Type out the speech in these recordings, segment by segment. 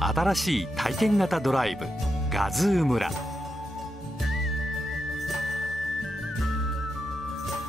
新しい体験型ドライブガズー村。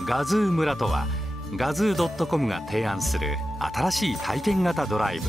ガズー村とはガズー .com が提案する新しい体験型ドライブ。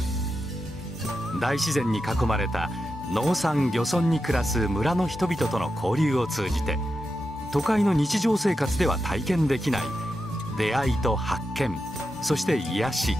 大自然に囲まれた農産漁村に暮らす村の人々との交流を通じて都会の日常生活では体験できない出会いと発見そして癒し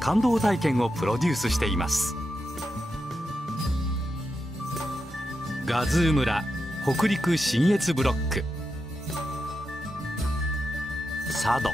感動体験をプロデュースしています。ガズー村北陸信越ブロック。佐渡。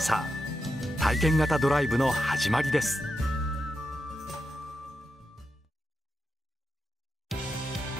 さあ体験型ドライブの始まりです。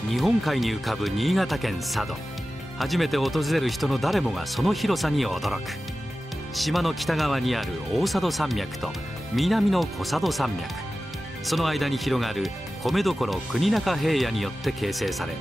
日本海に浮かぶ新潟県佐渡。初めて訪れる人の誰もがその広さに驚く。島の北側にある大佐渡山脈と南の小佐渡山脈。その間に広がる米どころ国中平野によって形成され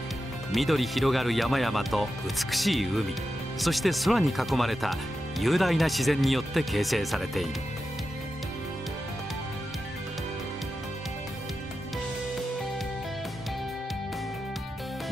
緑広がる山々と美しい海そして空に囲まれた雄大な自然によって形成されている。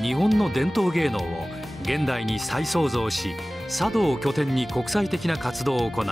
日本の伝統芸能を現代に再創造し茶道を拠点に国際的な活動を行う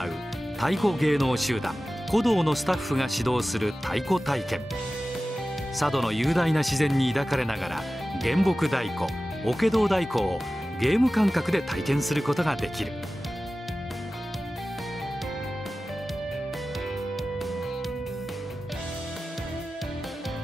太鼓芸能集団。古道のスタッフが指導する太鼓体験。佐渡の雄大な自然に抱かれながら原木太鼓桶堂太鼓をゲーム感覚で体験することができる。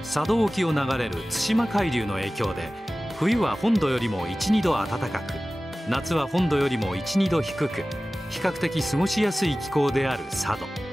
佐渡沖を流れる対馬海流の影響で冬は本土よりも12度暖かく夏は本土よりも12度低く比較的過ごしやすい気候である佐渡。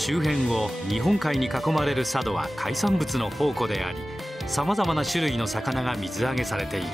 周辺を日本海に囲まれる佐渡は海産物の宝庫でありさまざまな種類の魚が水揚げされている。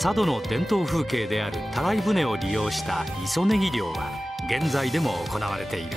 佐渡の伝統風景であるたらい船を利用した磯ネギ漁は現在でも行われている。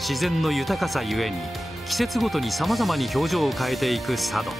自然の豊かさゆえに季節ごとにさまざまに表情を変えていく佐渡。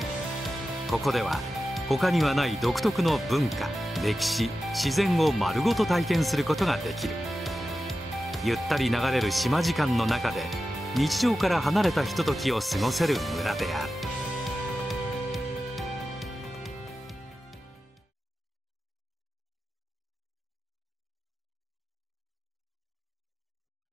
ここでは他にはない独特の文化歴史自然を丸ごと体験することができる。ゆったり流れる島時間の中で日常から離れたひとときを過ごせる村である。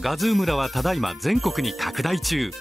ガズー村はただいま全国に拡大中。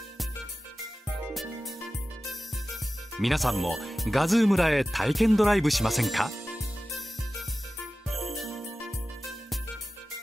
皆さんもガズー村へ体験ドライブしませんか？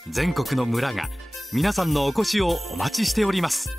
全国の村が皆さんのお越しをお待ちしております。